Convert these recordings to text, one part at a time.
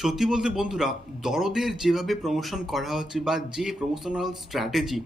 সত্যি বলতে বন্ধুরা, দরদের যেভাবে প্রমোশন করা হচ্ছে বা যে প্রমোশনাল স্ট্র্যাটেজি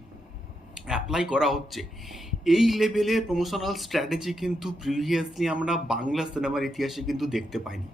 অ্যাপ্লাই করা হচ্ছে, এই লেভেলের প্রমোশনাল স্ট্র্যাটেজি কিন্তু প্রিভিয়াসলি আমরা বাংলা সিনেমার ইতিহাসে কিন্তু দেখতে পাইনি।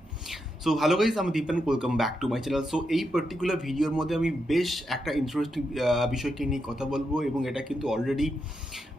সো হ্যালো গাইজ আমি Dipen welcome back to my channel so এই পার্টিকুলার ভিডিওর মধ্যে আমি বেশ একটা ইন্টারেস্টিং বিষয়টি নিয়ে কথা বলব এবং এটা কিন্তু অলরেডি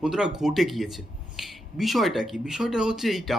বন্ধুরা ঘটে গিয়েছে। বিষয়টা কি? বিষয়টা হচ্ছে এইটা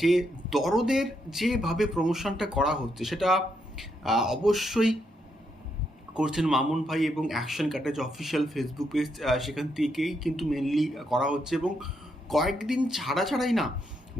যে দরদের যেভাবে প্রমোশনটা করা হচ্ছে, সেটা অবশ্যই করছেন মামুন ভাই এবং action cottage official facebook page সেখান থেকেই কিন্তু মেনলি করা হচ্ছে এবং কয়েকদিন ছাড়া ছাড়াই না,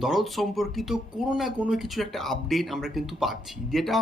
দরদ সম্পর্কিত কোনো না কোনো কিছু একটা আপডেট আমরা কিন্তু পাচ্ছি। যেটা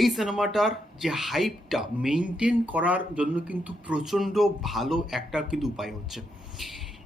এই সিনেমাটার যে হাইপটা মেনটেন করার জন্য কিন্তু প্রচণ্ড ভালো একটা কিন্তু উপায় হচ্ছে।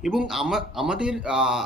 এবং আমা- আমাদের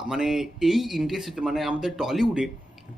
মানে এই ইন্ডাস্ট্রিতে মানে আমাদের টলিউডে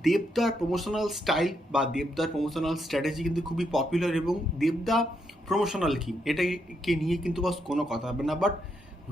দেবদার প্রমোশনাল স্টাইল বা দেবদার প্রমোশনাল স্ট্র্যাটেজি কিন্তু খুবই পপুলার এবং দেবদা প্রমোশনাল কি? এটাকে নিয়ে কিন্তু বাস কোনো কথা হবে না। বাট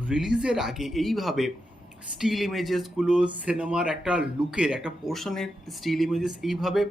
রিলিজের আগে এইভাবে স্টিল ইমেজেসগুলো সিনেমার একটা লুকের একটা পোর্শনের স্টিল ইমেজেস এইভাবে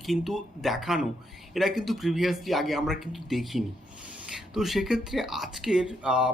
কিন্তু দেখানো এটা কিন্তু প্রিভিয়াসলি আগে আমরা কিন্তু দেখিনি। তো সেক্ষেত্রে আজকের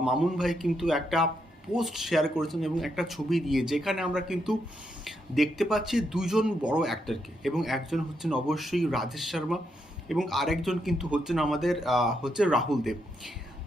মামুন ভাই কিন্তু একটা পোস্ট শেয়ার করেছেন এবং একটা ছবি দিয়ে, যেখানে আমরা কিন্তু দেখতে পাচ্ছি দুজন বড় অ্যাক্টরকে এবং একজন হচ্ছেন অবশ্যই রাজেশ শর্মা এবং আরেকজন কিন্তু হচ্ছেন আমাদের হচ্ছে রাহুল দেব।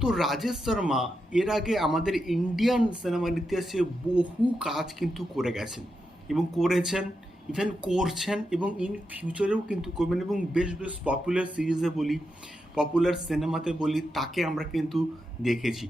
তো রাজেশ শর্মা এর আগে আমাদের ইন্ডিয়ান সিনেমার ইতিহাসে বহু কাজ কিন্তু করে গেছেন এবং করেছেন ইভেন করছেন এবং ইন ফিউচারেও কিন্তু করবেন এবং বেশ বেশ পপুলার সিরিজে বলি পপুলার সিনেমাতে বলি, তাকে আমরা কিন্তু দেখেছি।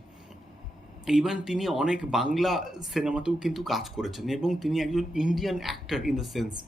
ইভেন তিনি অনেক বাংলা সিনেমাতেও কিন্তু কাজ করেছেন এবং তিনি একজন Indian actor in the sense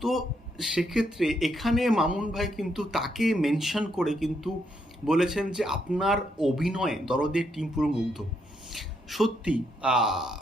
তো সেক্ষেত্রে এখানে মামুন ভাই কিন্তু তাকে মেনশন করে কিন্তু বলেছেন যে আপনার অভিনয়ে দরদের টিম পুরো মুগ্ধ। সত্যি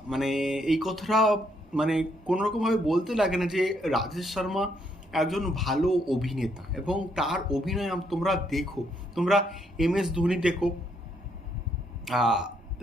মানে এই কথাটা মানে কোনো রকমভাবে বলতে লাগে না যে রাজেশ শর্মা একজন ভালো অভিনেতা এবং তার অভিনয় তোমরা দেখো, তোমরা এম এস ধোনি দেখো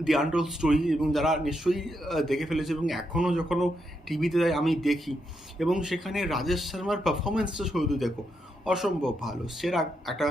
দি আনটোল স্টোরি এবং যারা নিশ্চয়ই দেখে ফেলেছে এবং এখনও যখনও টিভিতে যায়, আমি দেখি। এবং সেখানে রাজেশ শর্মার পারফরমেন্সটা শুধু দেখো, অসম্ভব ভালো, সেরা একটা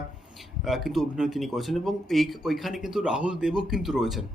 কিন্তু অভিনয় তিনি করেছেন এবং এই, ওইখানে কিন্তু রাহুল দেবও কিন্তু রয়েছেন।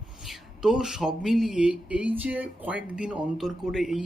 তো সব মিলিয়ে এই যে কয়েকদিন অন্তর করে এই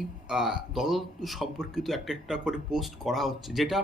দল সম্পর্কিত একটা একটা করে পোস্ট করা হচ্ছে, যেটা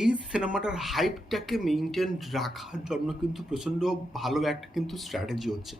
এই সিনেমাটার হাইপটাকে মেনটেন রাখার জন্য কিন্তু প্রচণ্ড ভালো একটা কিন্তু স্ট্র্যাটেজি হচ্ছে।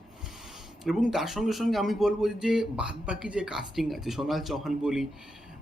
এবং তার সঙ্গে সঙ্গে আমি বলব যে বাদ বাকি যে কাস্টিং আছে, সোনাল চৌহান বলি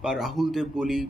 বা রাহুল দেব বলি,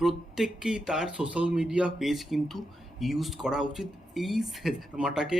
প্রত্যেককেই তার সোশ্যাল মিডিয়া পেজ কিন্তু ইউজ করা উচিত। এই সিনেমাটাকে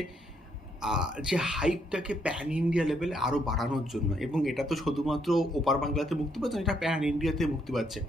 যে হাইপটাকে প্যান ইন্ডিয়া লেভেলে আরও বাড়ানোর জন্য। এবং এটা তো শুধুমাত্র ওপার বাংলাতে মুক্তি পাচ্ছে এটা প্যান ইন্ডিয়াতে মুক্তি পাচ্ছে।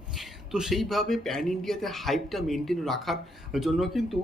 তো সেইভাবে প্যান ইন্ডিয়াতে হাইপটা মেনটেন রাখার জন্য কিন্তু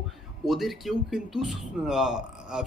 ওদেরকেও কিন্তু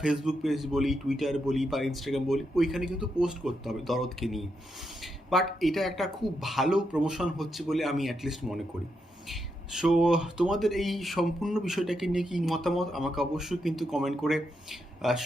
ফেসবুক পেজ বলি টুইটার বলি বা ইনস্টাগ্রাম বলি, ওইখানে কিন্তু পোস্ট করতে হবে দরদকে নিয়ে। বাট এটা একটা খুব ভালো প্রমোশন হচ্ছে বলে আমি অ্যাটলিস্ট মনে করি। সো তোমাদের এই সম্পূর্ণ বিষয়টাকে নিয়ে কি মতামত আমাকে অবশ্যই কিন্তু কমেন্ট করে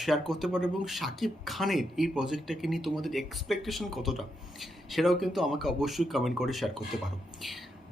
শেয়ার করতে পারো এবং শাকিব খানের এই প্রজেক্টটাকে নিয়ে তোমাদের এক্সপেকটেশন কতটা, সেটাও কিন্তু আমাকে অবশ্যই কমেন্ট করে শেয়ার করতে পারো।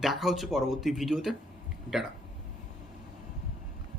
দেখা হচ্ছে পরবর্তী ভিডিওতে ডাটা